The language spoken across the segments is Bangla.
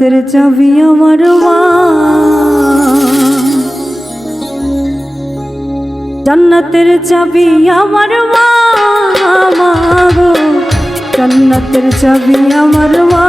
জান্নাতের চাবি আমার মা। জান্নাতের চাবি আমার মা গো। জান্নাতের চাবি আমার মা।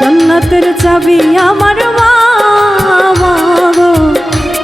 জান্নাতের চাবি আমার মা গো।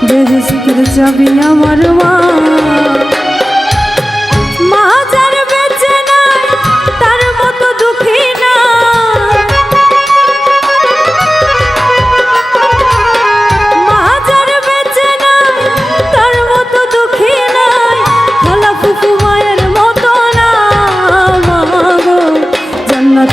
বেহেস্তের চাবি আমার মা।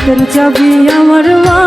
জান্নাতের চাবি আমার মা।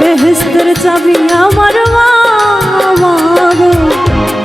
বেহেস্তের চাবি আমার মা।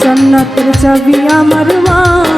জান্নাতের চাবি আমার মা।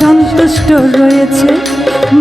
সন্তুষ্ট রয়েছে।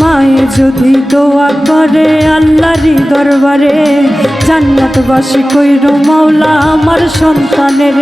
মায়ে যদি দোয়া করে, আল্লাহরই দরবারে জান্নাতবাসী কইর মাওলা আমার সন্তানের।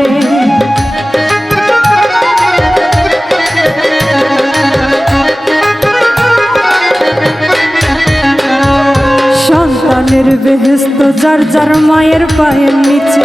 সন্তানের বেহেস্ত যার যার মায়ের পায়ের নিচে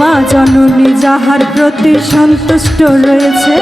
মা জননী যাহার প্রতি সন্তুষ্ট রয়েছে,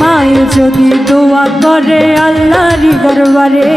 মায়ে যদি দোয়া করে আল্লাহর দরবারে,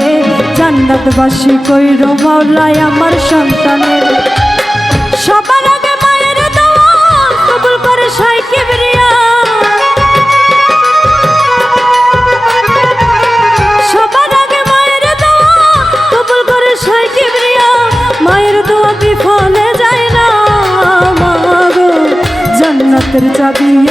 জান্নাতবাসী কইর মাওলায় আমার সন্তানের। সবার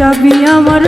চাবি আমার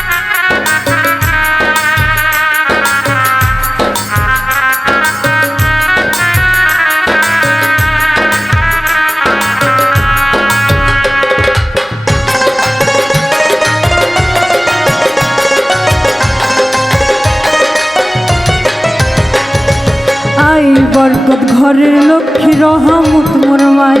বরকত ঘরের লক্ষ্মী রহমত মোর মাই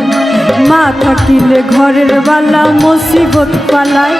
মা থাকিলে ঘরের বালা, মুসিবত পালায়।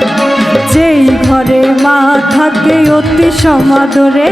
যেই ঘরে মা থাকে অতি সমাদরে,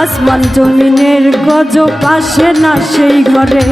আসমান জমিনের গজ পাশে না সেই ঘরে।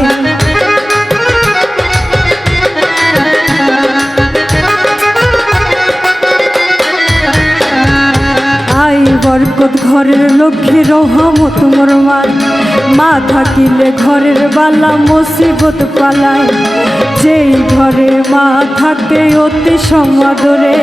বরকত ঘরের লক্ষ্মী রহমত মোর মা থাকিলে ঘরের বালা মুসিবত পালায়। যেই ঘরে মা থাকে অতি সমাদরে,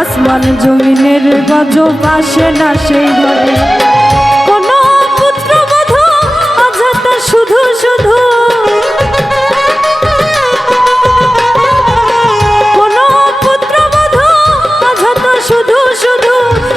আসমান জমিনের গজ পাশে না সেই ঘরে।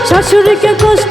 শাশুড়িকে কষ্ট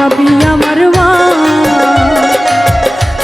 চাবি আমার মা।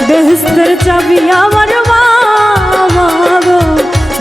বেহেস্তের চাবি আমার মা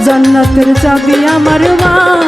জান্নাতের চাবি আমার মা।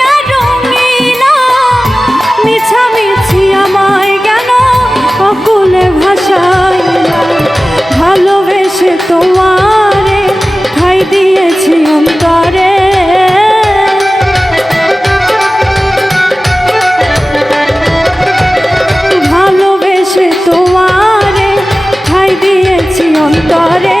অন্তরে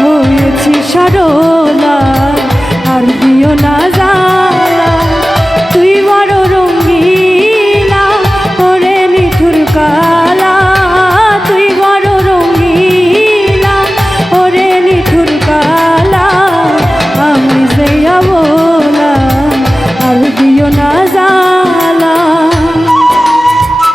হয়েছি সরলা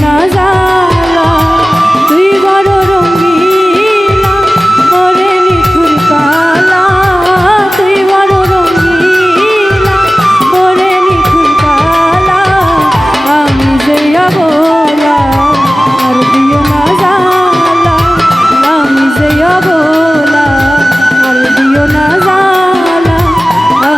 না জালা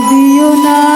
দিও না।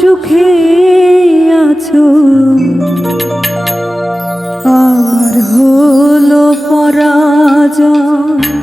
সুখে আছো। আমার হলো পরাজয়।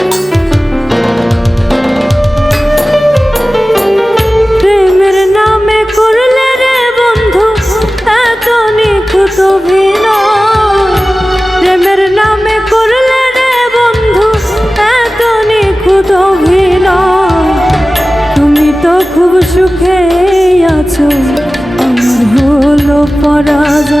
মহারাজা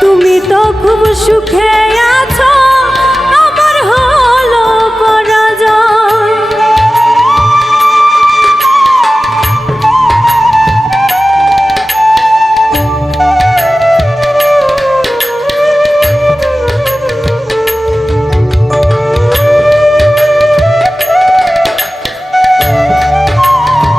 তুমি তো খুব সুখে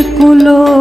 círculo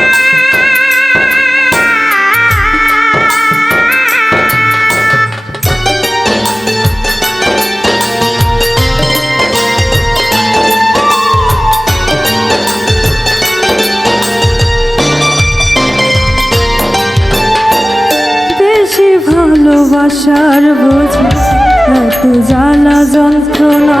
জ্বালা যন্ত্রণা।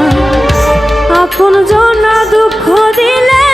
আপন জনা দুঃখ দিলে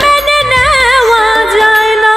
মেনে নেওয়া যায় না।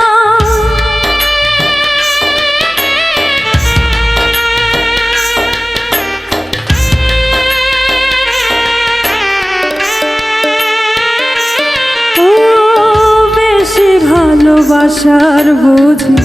বেশি ভালোবাসার বুঝি,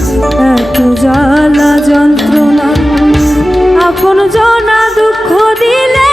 এত জ্বালা যন্ত্রণা। আপন জন দুঃখ দিলে